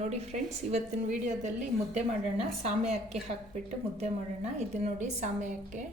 ನೋಡಿ ಫ್ರೆಂಡ್ಸ್ ಇವತ್ತಿನ ವಿಡಿಯೋದಲ್ಲಿ ಮುದ್ದೆ ಮಾಡೋಣ. ಸಾಮೆ ಅಕ್ಕಿ ಹಾಕಿಬಿಟ್ಟು ಮುದ್ದೆ ಮಾಡೋಣ. ಇದು ನೋಡಿ ಸಾಮೆ ಅಕ್ಕಿ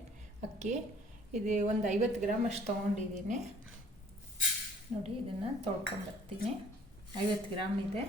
ಅಕ್ಕಿ. ಇದು ಒಂದು ಐವತ್ತು ಗ್ರಾಮ್ ಅಷ್ಟು ತೊಗೊಂಡಿದ್ದೀನಿ. ನೋಡಿ, ಇದನ್ನು ತೊಳ್ಕೊಂಬರ್ತೀನಿ ಐವತ್ತು ಗ್ರಾಮ್ ಇದೆ.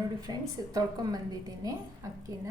ನೋಡಿ ಫ್ರೆಂಡ್ಸ್ ತೊಳ್ಕೊಂಬಂದಿದ್ದೀನಿ ಅಕ್ಕಿನ.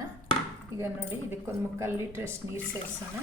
ಈಗ ನೋಡಿ, ಇದಕ್ಕೊಂದು ಮುಕ್ಕಾಲು ಲೀಟ್ರಷ್ಟು ನೀರು ಸೇರಿಸೋಣ.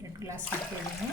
ಎರಡು ಗ್ಲಾಸ್ ಹಾಕಿದ್ದೀನಿ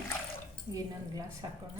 ಇನ್ನೊಂದು ಗ್ಲಾಸ್ ಹಾಕೋಣ?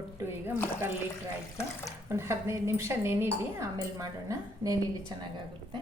ಒಟ್ಟು ಈಗ ಮುಕ್ಕಾಲು ಲೀಟ್ರ್ ಆಯಿತು. ಒಂದು ಹದಿನೈದು ನಿಮಿಷ ನೆನೀಲಿ ಆಮೇಲೆ ಮಾಡೋಣ. ನೆನೀಲಿ ಚೆನ್ನಾಗಾಗುತ್ತೆ.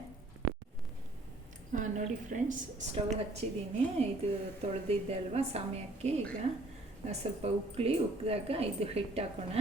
ನೋಡಿ ಫ್ರೆಂಡ್ಸ್, ಸ್ಟವ್ ಹಚ್ಚಿದ್ದೀನಿ. ಇದು ತೊಳೆದಿದ್ದೆ ಅಲ್ವಾ ಸಾಮೆ ಅಕ್ಕಿ ಈಗ ಸ್ವಲ್ಪ ಉಕ್ಕಲಿ ಉಕ್ಕಿದಾಗ ಇದು ಹಿಟ್ಟು ಹಾಕೋಣ.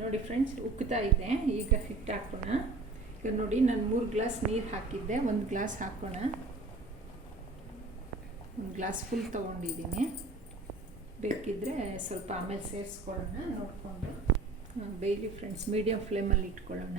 ನೋಡಿ ಫ್ರೆಂಡ್ಸ್, ಉಕ್ತಾ ಇದೆ. ಈಗ ಹಿಟ್ಟು ಹಾಕೋಣ. ಈಗ ನೋಡಿ, ನಾನು ಮೂರು ಗ್ಲಾಸ್ ನೀರು ಹಾಕಿದ್ದೆ. ಒಂದು ಗ್ಲಾಸ್ ಹಾಕೋಣ. ಗ್ಲಾಸ್ ಫುಲ್ ತೊಗೊಂಡಿದ್ದೀನಿ. ಬೇಕಿದ್ದರೆ ಸ್ವಲ್ಪ ಆಮೇಲೆ ಸೇರಿಸ್ಕೊಳ್ಳೋಣ, ನೋಡಿಕೊಂಡು. ಬೇಯಲಿ ಫ್ರೆಂಡ್ಸ್ ಮೀಡಿಯಮ್ ಫ್ಲೇಮಲ್ಲಿ ಇಟ್ಕೊಳ್ಳೋಣ.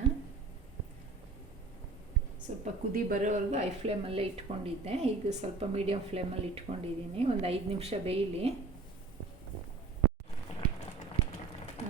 ಸ್ವಲ್ಪ ಕುದಿ ಬರೋವರೆಗೂ ಐ ಫ್ಲೇಮಲ್ಲೇ ಇಟ್ಕೊಂಡಿದ್ದೆ. ಈಗ ಸ್ವಲ್ಪ ಮೀಡಿಯಮ್ ಫ್ಲೇಮಲ್ಲಿ ಇಟ್ಕೊಂಡಿದ್ದೀನಿ. ಒಂದು ಐದು ನಿಮಿಷ ಬೇಯಲಿ.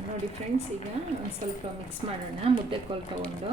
ನೋಡಿ ಫ್ರೆಂಡ್ಸ್, ಈಗ ಒಂದು ಸ್ವಲ್ಪ ಮಿಕ್ಸ್ ಮಾಡೋಣ. ಮುದ್ದೆ ಕೋಲ್ ತೊಗೊಂಡು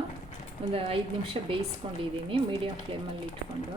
ಒಂದು ಐದು ನಿಮಿಷ ಬೇಯಿಸ್ಕೊಂಡಿದ್ದೀನಿ ಮೀಡಿಯಮ್ ಫ್ಲೇಮಲ್ಲಿ ಇಟ್ಕೊಂಡು.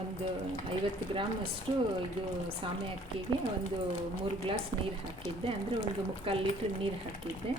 ಒಂದು ಐವತ್ತು ಗ್ರಾಮ್ ಅಷ್ಟು ಇದು ಸಾಮೆ ಅಕ್ಕಿಗೆ ಒಂದು ಮೂರು ಗ್ಲಾಸ್ ನೀರು ಹಾಕಿದ್ದೆ. ಅಂದರೆ ಒಂದು ಮುಕ್ಕಾಲು ಲೀಟ್ರ್ ನೀರು ಹಾಕಿದ್ದೆ.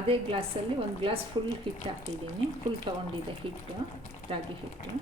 ಅದೇ ಗ್ಲಾಸಲ್ಲಿ ಒಂದು ಗ್ಲಾಸ್ ಫುಲ್ ಹಿಟ್ಟು ಹಾಕಿದ್ದೀನಿ. ಫುಲ್ ತೊಗೊಂಡಿದ್ದೆ ಹಿಟ್ಟು, ರಾಗಿ ಹಿಟ್ಟು.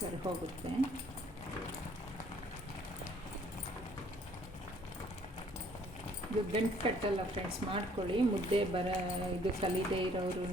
ಸರಿ, ಹೋಗುತ್ತೆ. ಇದು ಕಟ್ಟಲ್ಲ ಫ್ರೆಂಡ್ಸ್ ಮಾಡ್ಕೊಳ್ಳಿ ಮುದ್ದೆ ಬರ ಇದು ಕಲಿದೇ ಇರೋರು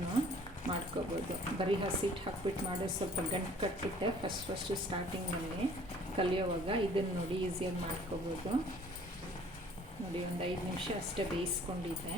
ಮಾಡ್ಕೋಬೋದು ಬರೀ ಹಸಿಟ್ಟು ಹಾಕ್ಬಿಟ್ಟು ಮಾಡೋದು ಸ್ವಲ್ಪ ಗಂಟು ಕಟ್ಟುತ್ತೆ ಫಸ್ಟ್ ಫಸ್ಟು ಸ್ಟಾರ್ಟಿಂಗಲ್ಲಿ ಕಲಿಯೋವಾಗ ಇದನ್ನು ನೋಡಿ ಈಸಿಯಾಗಿ ಮಾಡ್ಕೋಬೋದು ನೋಡಿ ಒಂದು ಐದು ನಿಮಿಷ ಅಷ್ಟೇ ಬೇಯಿಸ್ಕೊಂಡಿದ್ದೆ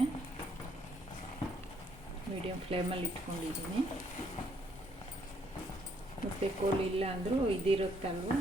ಮೀಡಿಯಮ್ ಫ್ಲೇಮಲ್ಲಿ ಇಟ್ಕೊಂಡಿದ್ದೀನಿ ಮತ್ತು ಕೋಲ್ ಇಲ್ಲ ಅಂದರೂ ಇದಿರುತ್ತಲ್ವ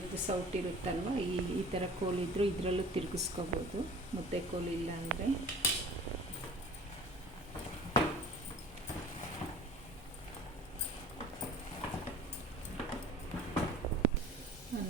ಮರದ್ದು ಸೌಟ್ ಇರುತ್ತಲ್ವ? ಈ ಈ ಥರ ಕೋಲಿದ್ರು ಇದರಲ್ಲೂ ತಿರುಗಿಸ್ಕೋಬೋದು. ಮುದ್ದೆ ಕೋಲು ಇಲ್ಲ ಅಂದರೆ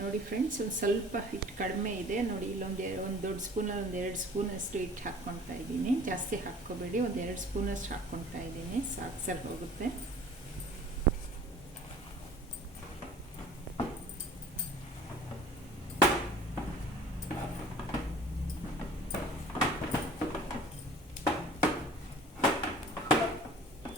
ನೋಡಿ ಫ್ರೆಂಡ್ಸ್ ಒಂದು ಸ್ವಲ್ಪ ಹಿಟ್ಟು ಕಡಿಮೆ ಇದೆ. ನೋಡಿ, ಇಲ್ಲೊಂದು ಒಂದು ದೊಡ್ಡ ಸ್ಪೂನಲ್ಲಿ ಒಂದು ಎರಡು ಸ್ಪೂನಷ್ಟು ಹಿಟ್ಟು ಹಾಕ್ಕೊಳ್ತಾ ಇದ್ದೀನಿ. ಜಾಸ್ತಿ ಹಾಕ್ಕೋಬೇಡಿ. ಒಂದು ಎರಡು ಸ್ಪೂನಷ್ಟು ಹಾಕ್ಕೊಳ್ತಾ ಇದ್ದೀನಿ. ಸಾಕು ಸರ್ ಹೋಗುತ್ತೆ.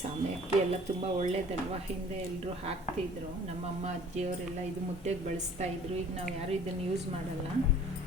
ಸಾಮೆ ಅಕ್ಕಿ ಎಲ್ಲ ತುಂಬ ಒಳ್ಳೇದಲ್ವ? ಹಿಂದೆ ಎಲ್ಲರೂ ಹಾಕ್ತಿದ್ರು. ನಮ್ಮಮ್ಮ, ಅಜ್ಜಿಯವರೆಲ್ಲ ಇದು ಮುದ್ದೆಗೆ ಬಳಸ್ತಾ ಇದ್ರು. ಈಗ ನಾವು ಯಾರು ಇದನ್ನು ಯೂಸ್ ಮಾಡಲ್ಲ.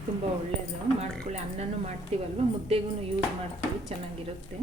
ತುಂಬ ಒಳ್ಳೆಯದು ಮಾಡ್ಕೊಳ್ಳಿ. ಅನ್ನನೂ ಮಾಡ್ತೀವಲ್ವ? ಮುದ್ದೆಗೂ ಯೂಸ್ ಮಾಡ್ತೀವಿ ಚೆನ್ನಾಗಿರುತ್ತೆ.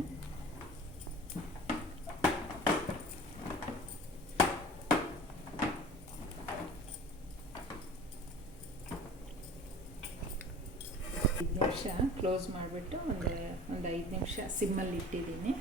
ಐದು ನಿಮಿಷ ಕ್ಲೋಸ್ ಮಾಡಿಬಿಟ್ಟು ಒಂದು ಒಂದು ಐದು ನಿಮಿಷ ಸಿಮ್ಮಲ್ಲಿ ಇಟ್ಟಿದ್ದೀನಿ.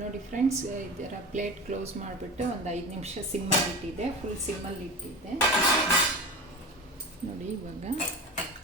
ನೋಡಿ ಫ್ರೆಂಡ್ಸ್ ಇದರ ಪ್ಲೇಟ್ ಕ್ಲೋಸ್ ಮಾಡಿಬಿಟ್ಟು ಒಂದು ಐದು ನಿಮಿಷ ಸಿಮ್ಮಲ್ಲಿ ಇಟ್ಟಿದ್ದೆ. ಫುಲ್ ಸಿಮ್ಮಲ್ಲಿ ಇಟ್ಟಿದ್ದೆ. ನೋಡಿ ಇವಾಗ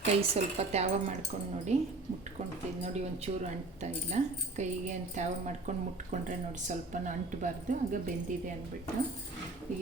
ಕೈ ಸ್ವಲ್ಪ ತ್ಯಾವ ಮಾಡ್ಕೊಂಡು ನೋಡಿ ಮುಟ್ಕೊಳ್ತೀನಿ ನೋಡಿ ಒಂಚೂರು ಅಂಟ್ತಾ ಇಲ್ಲ. ಕೈಗೆ ತ್ಯಾವ ಮಾಡ್ಕೊಂಡು ಮುಟ್ಕೊಂಡ್ರೆ ನೋಡಿ ಸ್ವಲ್ಪ ಅಂಟಬಾರ್ದು. ಆಗ ಬೆಂದಿದೆ ಅಂದ್ಬಿಟ್ಟು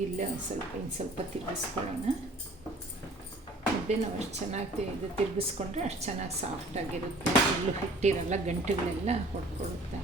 ಇಲ್ಲ, ಸ್ವಲ್ಪ ಇನ್ನು ಸ್ವಲ್ಪ ತಿರ್ಗಿಸ್ಕೊಳ್ಳೋಣ. ಮುದ್ದೆ ನಾವು ಅಷ್ಟು ಚೆನ್ನಾಗಿ ಇದು ತಿರುಗಿಸ್ಕೊಂಡ್ರೆ ಅಷ್ಟು ಚೆನ್ನಾಗಿ ಸಾಫ್ಟಾಗಿರುತ್ತೆ ಫುಲ್ಲು ಹಿಟ್ಟಿರಲ್ಲ, ಗಂಟುಗಳೆಲ್ಲ ಹೊಡ್ಕೊಳುತ್ತೆ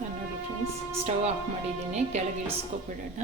ನಾನು ನೋಡಿ ಫ್ರೆಂಡ್ಸ್ ಸ್ಟವ್ ಆಫ್ ಮಾಡಿದ್ದೀನಿ, ಕೆಳಗೆ ಇಳಿಸ್ಕೊಬಿಡೋಣ.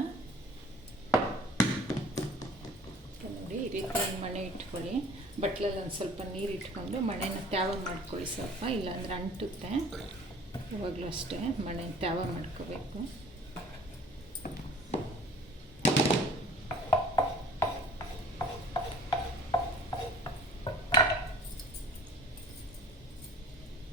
ನೋಡಿ, ಈ ರೀತಿ ಒಂದು ಮಣೆ ಇಟ್ಕೊಳ್ಳಿ. ಬಟ್ಲಲ್ಲಿ ಒಂದು ಸ್ವಲ್ಪ ನೀರು ಇಟ್ಕೊಂಡು ಮಣೆನ ತ್ಯಾವ ಮಾಡ್ಕೊಳ್ಳಿ ಸ್ವಲ್ಪ, ಇಲ್ಲಾಂದ್ರೆ ಅಂಟುತ್ತೆ. ಯಾವಾಗಲೂ ಅಷ್ಟೇ ಮಣೆ ತ್ಯಾವ ಮಾಡ್ಕೋಬೇಕು.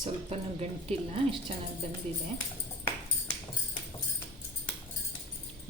ಸ್ವಲ್ಪನೂ ಗಂಟಿಲ್ಲ ಎಷ್ಟು ಚೆನ್ನಾಗಿ ಬಂದಿದೆ.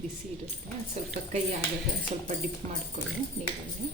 ಬಿಸಿ ಇರುತ್ತೆ ಸ್ವಲ್ಪ ಕೈ ಆಗುತ್ತೆ ಒಂದ್ ಸ್ವಲ್ಪ ಡಿಪ್ ಮಾಡಿಕೊಳ್ಳಿ ನೀರಲ್ಲಿ.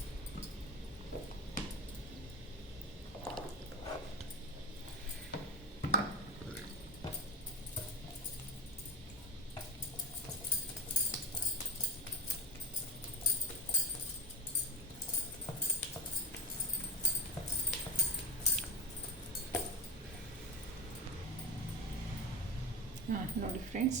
ನೋಡಿ ಫ್ರೆಂಡ್ಸ್,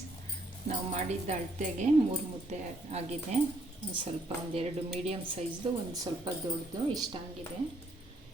ನಾವು ಮಾಡಿದ್ದ ಅಳತೆಗೆ ಮೂರು ಮುದ್ದೆ ಆಗಿದೆ. ಒಂದು ಸ್ವಲ್ಪ ಒಂದೆರಡು ಮೀಡಿಯಮ್ ಸೈಜ್ದು ಒಂದು ಸ್ವಲ್ಪ ದೊಡ್ಡದು, ಇಷ್ಟ ಆಗಿದೆ.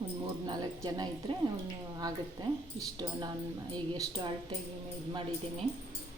ಒಂದು ಮೂರು ನಾಲ್ಕು ಜನ ಇದ್ದರೆ ಒಂದು ಆಗುತ್ತೆ. ಇಷ್ಟು ನಾನು ಈಗ ಎಷ್ಟು ಅಳತೆಗೆ ಇದು ಮಾಡಿದ್ದೀನಿ,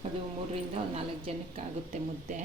ಅದು ಮೂರರಿಂದ ಒಂದು ನಾಲ್ಕು ಜನಕ್ಕೆ ಆಗುತ್ತೆ ಮುದ್ದೆ.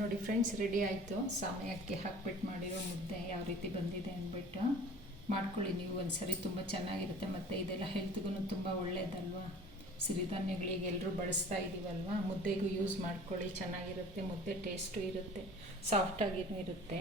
ನೋಡಿ ಫ್ರೆಂಡ್ಸ್ ರೆಡಿ ಆಯಿತು. ಸಮಯಕ್ಕೆ ಹಾಕ್ಬಿಟ್ಟು ಮಾಡಿರೋ ಮುದ್ದೆ ಯಾವ ರೀತಿ ಬಂದಿದೆ ಅಂದ್ಬಿಟ್ಟು. ಮಾಡ್ಕೊಳ್ಳಿ, ನೀವು ಒಂದು ಸರಿ ತುಂಬ ಚೆನ್ನಾಗಿರುತ್ತೆ ಮತ್ತು ಇದೆಲ್ಲ ಹೆಲ್ತ್ಗೂ ತುಂಬ ಒಳ್ಳೆಯದಲ್ವಾ ಸಿರಿಧಾನ್ಯಗಳಿಗೆ ಎಲ್ಲರೂ ಬಳಸ್ತಾ ಇದ್ದೀವಲ್ವ ಮುದ್ದೆಗೂ ಯೂಸ್ ಮಾಡ್ಕೊಳ್ಳಿ, ಚೆನ್ನಾಗಿರುತ್ತೆ, ಮುದ್ದೆ ಟೇಸ್ಟು ಇರುತ್ತೆ ಸಾಫ್ಟಾಗಿನೂ ಇರುತ್ತೆ.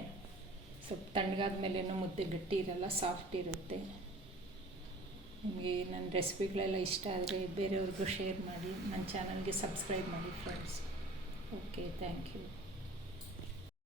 ಸ್ವಲ್ಪ ತಣ್ಣಗಾದ ಮೇಲೇನೂ ಮುದ್ದೆ ಗಟ್ಟಿ ಇರಲ್ಲ ಸಾಫ್ಟ್ ಇರುತ್ತೆ. ನಿಮಗೆ ನನ್ನ ರೆಸಿಪಿಗಳೆಲ್ಲ ಇಷ್ಟ ಆದರೆ ಬೇರೆಯವ್ರಿಗೂ ಶೇರ್ ಮಾಡಿ ನನ್ನ ಚಾನಲ್ಗೆ ಸಬ್ಸ್ಕ್ರೈಬ್ ಮಾಡಿ ಫ್ರೆಂಡ್ಸ್ ಓಕೆ ಥ್ಯಾಂಕ್ ಯು